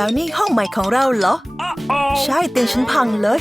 แล้วนี่ห้องใหม่ของเราเหรอ ใช่เตียงฉันพังเลย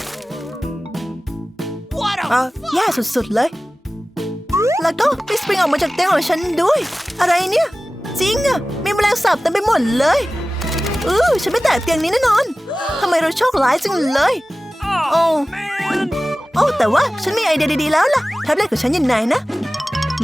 What เออแย่สุดๆเลย แล้วก็มีสปริงออกมาจากเตียงของฉันด้วย อะไรเนี่ย จริงอะมีแมลงสาบเต็มไปหมดเลยอือฉันไม่แตะเตียงนี้แน่นอนทำไมเราโชคร้ายจังเลยโอ้ man? โอ้แต่ว่าฉันมีไอเดียดีๆแล้วล่ะแท็บเล็ตของฉันอยู่ไหนนะ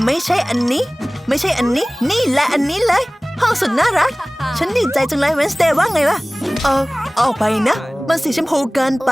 ไม่ใช่อันนี้ ไม่ใช่อันนี้ นี่แหละอันนี้เลย ห้องสุดน่ารัก ฉันดีใจจังเลยเวนสเดย์ว่าไงวะเออเอาไปนะ มันสีชมพูเกินไป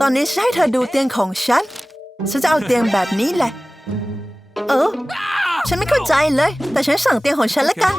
ตอนนี้ฉันให้เธอดูเตียงของฉัน ฉันจะเอาเตียงแบบนี้แหละ เออ ฉันไม่เข้าใจเลย แต่ฉันสั่งเตียงของฉันแล้วกัน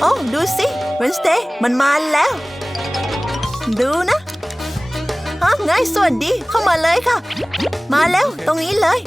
โอ้ ดูสิเวนสเดย์มันมาแล้ว ดูนะฮะไงสวัสดีเข้ามาเลยค่ะ มาแล้วตรงนี้เลย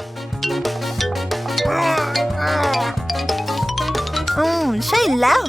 อืมใช่แล้ว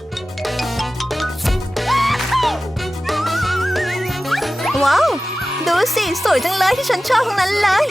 สิ สวยจังเลยที่ฉันชอบทั้งนั้นเลย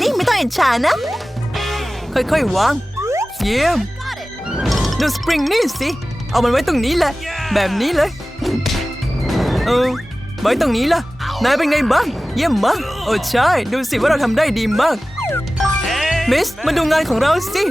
นี่ไม่ต้องอิจฉานะ ค่อยๆวาง เยี่ยม ดูสปริงนี่สิ เอามันไว้ตรงนี้แหละ แบบนี้เลย เออ ไว้ตรงนี้ล่ะ นายเป็นไงบ้าง เยี่ยมมาก โอ้ใช่ ดูสิว่าเราทำได้ดีมาก มิส มาดูงานของเราสิ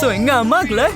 สวยงามมากเลย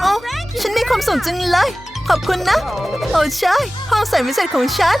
โอ้ฉันมีความสุขจังเลย ขอบคุณนะ โอ้ใช่ ห้องใส่พิเศษของฉัน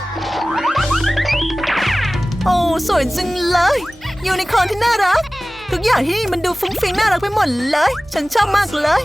โอ้สวยจังเลยยูนิคอร์นที่น่ารัก ทุกอย่างที่นี่มันดูฟุ้งฟิ้งน่ารักไปหมดเลย ฉันชอบมากเลย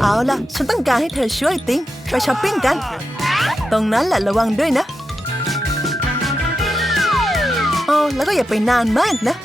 เอาล่ะ ฉันต้องการให้เธอช่วยติ้งไปช้อปปิ้งกัน ตรงนั้นแหละระวังด้วยนะโอ้แล้วก็อย่าไปนานมากนะ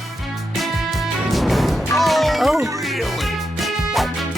โอ้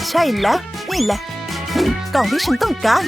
ใช่แล้ว นี่แหละ กล่องที่ฉันต้องการ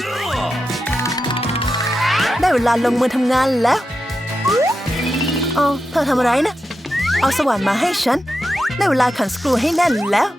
ได้เวลาลงมือทำงานแล้ว อ๋อเธอทำอะไรนะ เอาสว่านมาให้ฉัน ได้เวลาขันสกรูให้แน่นแล้ว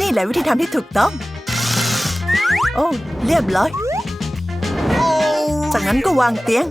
นี่แหละวิธีทำที่ถูกต้อง โอ้ เรียบร้อย จากนั้นก็วางเตียง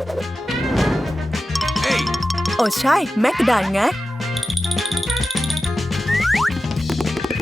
Hey, โอ้ใช่ แม็กกระดานไง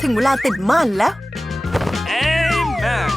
ถึงเวลาติดม่านแล้ว amen.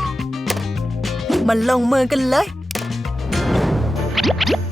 มันลงมือกันเลย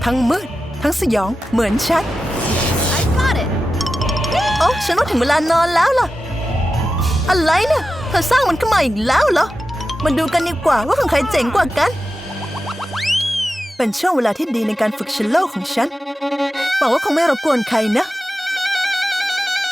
ทั้งมืด ทั้งสยองเหมือนฉัน I got it. โอ้ฉันว่าถึงเวลานอนแล้วล่ะ อะไรเนี่ยเธอสร้างมันขึ้นมาอีกแล้วเหรอ มาดูกันดีกว่าว่าของใครเจ๋งกว่ากัน เป็นช่วงเวลาที่ดีในการฝึกเชลโลของฉันหวังว่าคงไม่รบกวนใครนะ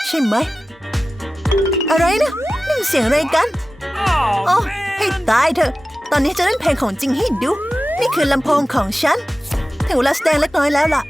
ใช่ไหม อะไรนะนี่มันเสียงอะไรกัน Oh, โอ้ให้ตายเถอะ ตอนนี้จะเล่นเพลงของจริงให้ดู นี่คือลำโพงของฉัน ถึงเวลาแสดงเล็กน้อยแล้วล่ะ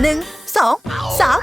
หนึ่งสองสาม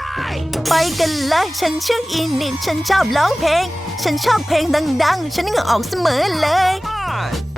ไปกันเลยฉันชื่ออินนิดฉันชอบร้องเพลง ฉันชอบเพลงดัง ๆ ฉันเหงื่อออกเสมอเลย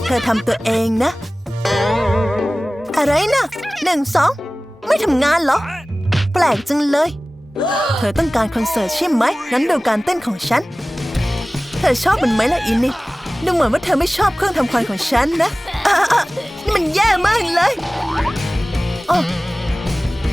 เธอทำตัวเองนะ อะไรนะหนึ่งสองไม่ทำงานเหรอ แปลกจังเลย เธอต้องการคอนเสิร์ตใช่ไหมงั้นดูการเต้นของฉัน เธอชอบมันไหมล่ะอินนี่ดูเหมือนว่าเธอไม่ชอบเครื่องทำควันของฉันนะ อะอะนี่มันแย่มากเลย โอ้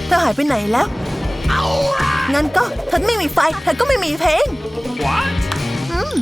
เธอหายไปไหนแล้ว งั้นก็เธอไม่มีไฟ เธอก็ไม่มีเพลง What? อืม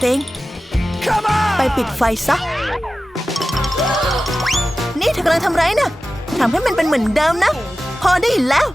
เต็ง Come on. ไปปิดไฟซะ นี่เธอกำลังทำไรนะทำให้มันเป็นเหมือนเดิมนะ พอได้แล้ว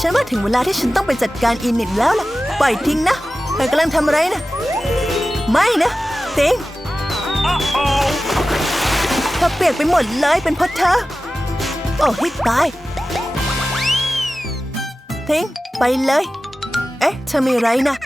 ฉันว่าถึงเวลาที่ฉันต้องไปจัดการอินนิดแล้วล่ะ ปล่อยทิ้งนะเธอกำลังทำอะไรนะไม่นะ เต็ง Uh-oh. เธอเปียกไปหมดเลยเป็นเพราะเธอ โอ้ให้ตาย ทิ้ง ไปเลย เอ๊ะเธอมีไรนะ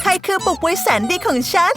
ใครคือปุกปุ้ยแสนดีของฉัน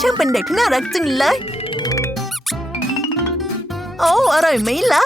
ช่างเป็นเด็กที่น่ารักจังเลย โอ้ อร่อยไหมล่ะ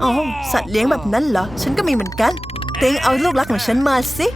โอ้สัตว์เลี้ยงแบบนั้นเหรอ ฉันก็มีเหมือนกัน เต็งเอาลูกรักของฉันมาสิ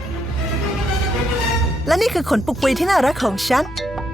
และนี่คือขนปุกปุยที่น่ารักของฉัน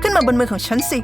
ขึ้นมาบนมือของฉันสิ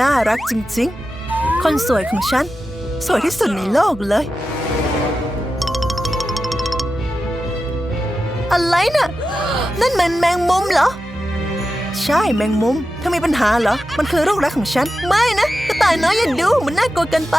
น่ารักจริงๆ คนสวยของฉัน สวยที่สุดในโลกเลย อะไรน่ะ นั่นมันแมงมุมเหรอ ใช่แมงมุมเธอมีปัญหาเหรอ มันคือโรครักของฉัน ไม่นะกระต่ายน้อยอย่าดู มันน่ากลัวเกินไป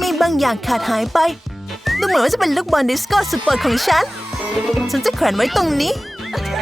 มีบางอย่างขาดหายไป ดูเหมือนว่าจะเป็นลูกบอลดิสโก้สุดโปรดของฉัน ฉันจะแขวนไว้ตรงนี้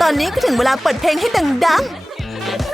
ตอนนี้ก็ถึงเวลาเปิดเพลงให้ดังๆ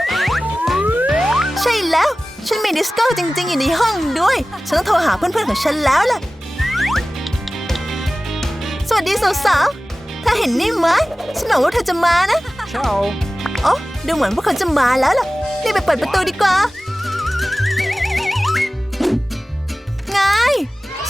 ใช่แล้ว ฉันมีดิสโก้จริง ๆ อยู่ในห้องด้วย ฉันต้องโทรหาเพื่อนๆของฉันแล้วล่ะ สวัสดีสาวๆ ถ้าเห็นนี่ไหมฉันบอกว่าเธอจะมานะ Ciao. โอ้ดูเหมือนพวกเขาจะมาแล้วล่ะรีบไปเปิดประตูดีกว่า ไง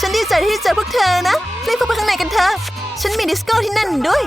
ฉันดีใจที่เจอพวกเธอนะ รีบเข้าไปข้างในกันเถอะ ฉันมีดิสโก้ที่นั่นด้วย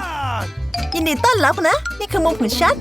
ยินดีต้อนรับนะ นี่คือมุมของฉัน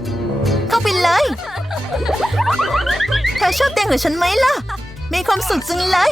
เข้าไปเลยเธอชอบเตียงของฉันไหมล่ะ มีความสุขจังเลย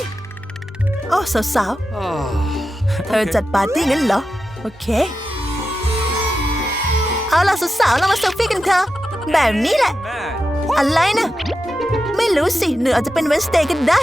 โอ้สาวๆ เธอจัดปาร์ตี้งั้นเหรอ โอเค เอาล่ะสาวๆเรามาเซลฟี่กันเถอะแบบนี้แหละ Man. อะไรนะ ไม่รู้สิหรืออาจจะเป็นเวนสเ a y กันได้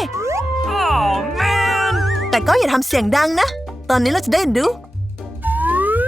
Oh, man. แต่ก็อย่าทำเสียงดังนะ ตอนนี้เราจะได้ดู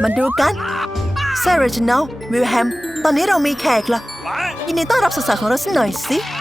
มาดูกันเซอร์เรจิน l ลวิลแฮม ตอนนี้เรามีแขกละ What? ยินดีต้อนรับสาวๆของเราสักหน่อยสิอ้าย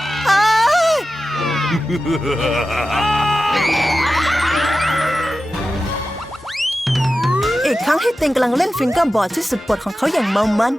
อีกครั้งที่ติงกำลังเล่นฟิงเกอร์บอร์ดที่สุดโปรดของเขาอย่างเมามัน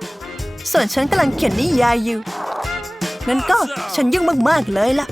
ส่วนฉันกำลังเขียนนิยายอยู่ งั้นก็ฉันยุ่งมากๆเลยล่ะ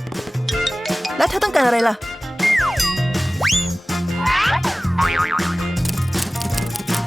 แล้วเธอต้องการอะไรล่ะ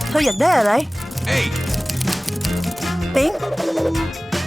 เธออยากได้อะไร Hey. ติง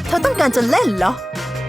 เธอต้องการจะเล่นเหรอ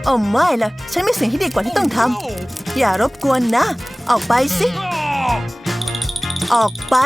โอ้ไม่ล่ะฉันมีสิ่งที่ดีกว่าที่ต้องทำอย่ารบกวนนะ ออกไปสิ Oh. ออกไป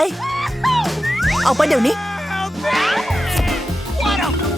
ออกไปเดี๋ยวนี้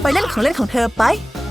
ไปเล่นของเล่นของเธอไป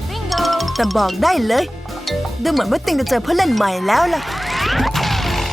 Bingo. แต่บอกได้เลย ดูเหมือนว่าติงจะเจอเพื่อนเล่นใหม่แล้วล่ะ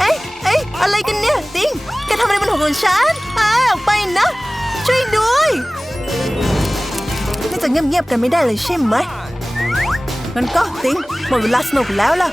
เอ้ยเอ้ยอะไรกันเนี่ยติงแกทำอะไรบนหัวของฉันอ้ายออกไปนะ ช่วยด้วยนี่จะเงียบๆกันไม่ได้เลยใช่ไหม งั้นก็ติ้งหมดเวลาสนุกแล้วล่ะ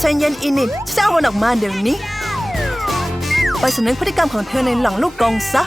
ใจเย็นอินิดฉันจะเอามันออกมาเดี๋ยวนี้ ไปสำนึกพฤติกรรมของเธอในหลังลูกกรงซะ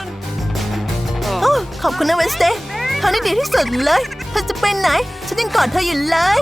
โอ้ขอบคุณนะเวนสเตย์เธอได้ดีที่สุดเลยเธอจะไปไหน ฉันยังกอดเธออยู่เลย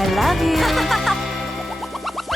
I love you.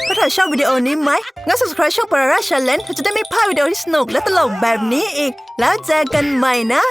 ถ้าเธอชอบวิดีโอนี้ไหมงั้น subscribe ช่อง Parara Challenge เธอจะได้ไม่พลาดวิดีโอที่สนุกและตลกแบบนี้อีก แล้วเจอกันใหม่นะ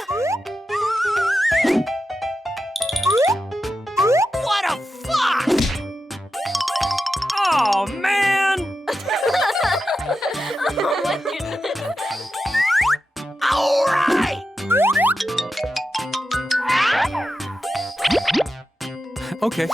오케이.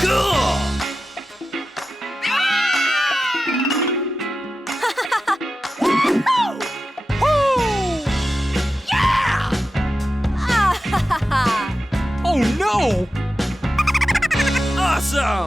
굿!